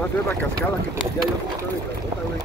va a ser la cascada que te decía yo como de grandota, güey.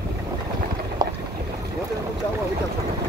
No tener mucha agua ahorita. La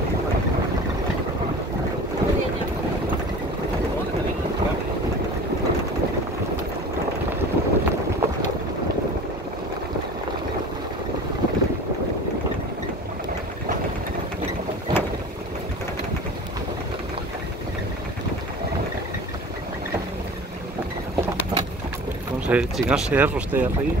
Entonces, chingar cerros de arriba.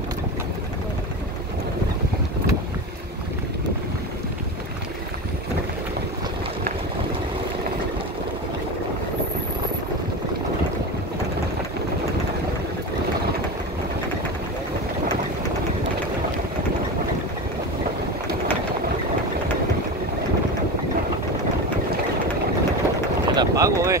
El apago, eh.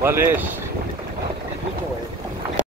¿Cuál es?